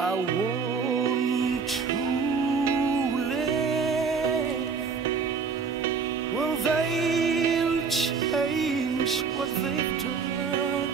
I want to live. They'll change what they've done.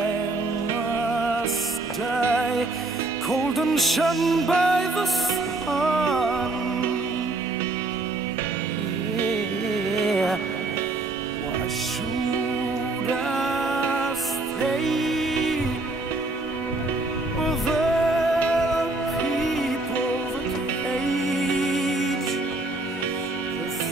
I must die, cold and shunned by the sun.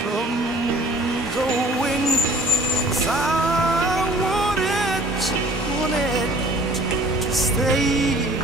from going. Cause to stay.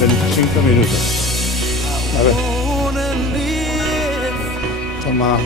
25 minutos. A ver. Toma,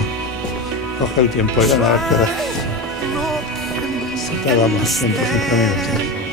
coge el tiempo y a ver Se tarda más, 105 minutos.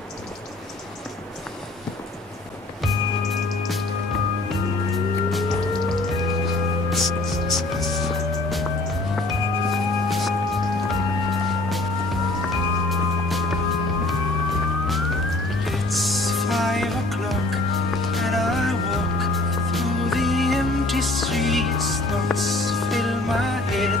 Head,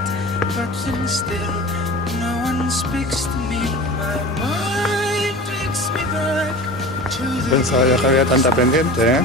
but then still no one speaks to me. My mind takes me back to the Pensaba yo que había tanta pendiente, ¿eh?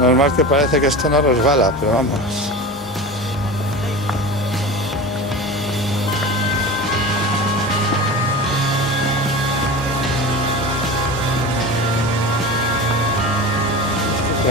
Normal que parece que esto no resbala, pero vamos.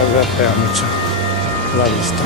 avea pe Amicia la lista.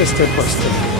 Este păstră.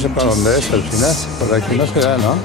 No sepa dónde es al final. Por aquí no será, ¿no?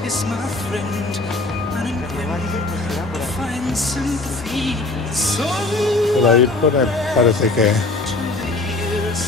sympathy. So Por ahí parece que...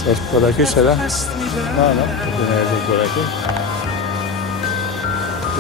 Pues por aquí será. No, no, tiene que ser por aquí.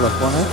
¿Lo pones?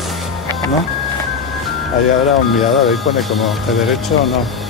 ¿No? Ahí habrá un mirador, ahí pone como que derecho o no.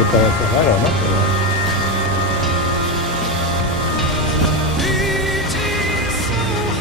Que parece raro, ¿no? Pero...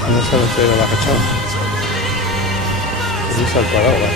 No sabe si era la cachorra. Sí, al paraguas.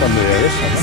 Pondría eso, ¿no?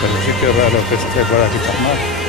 Pero sí que es raro que esté por aquí tan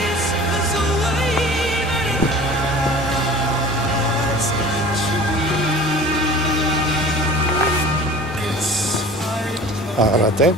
Agárrate.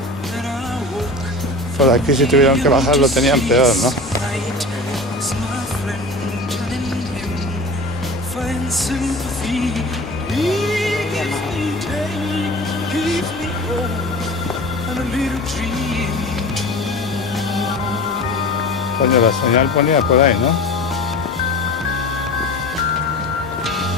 Por aquí si tuvieron que bajar lo tenían peor, ¿no? Coño, la señal ponía por ahí, ¿no?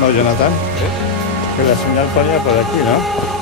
No, Jonathan. Que la señal ponía por aquí, ¿no?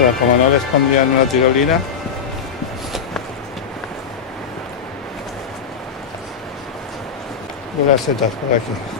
Como no les pondrían una tirolina, de las setas por aquí.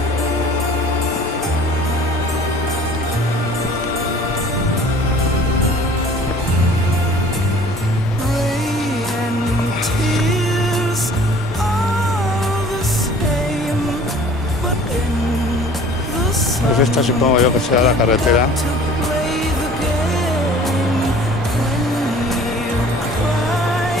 Cry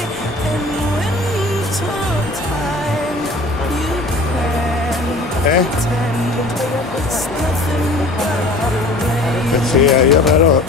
in winter time you can ¿Eh? pretend it's nothing but rain Que sí, ahí es raro.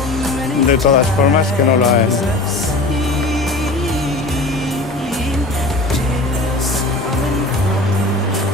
De todas formas que no lo from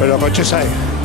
Pero coches hay.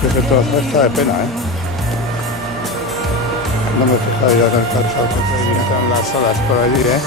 Que ese trozo está de pena, ¿eh? No me he fijado yo en el calzado que te las olas por allí, ¿eh?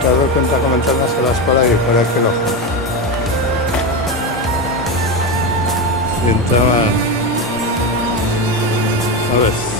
Te dado cuenta comentar las olas por ahí, por aquel ojo. Y. A ver.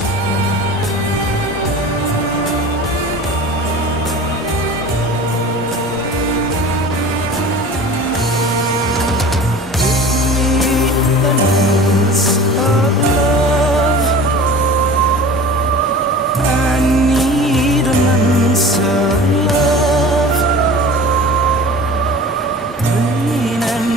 Answer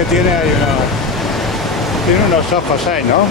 que tiene ahí una... Tiene unos ojos ahí, ¿no?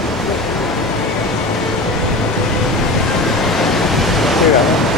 Cuidado. Empieza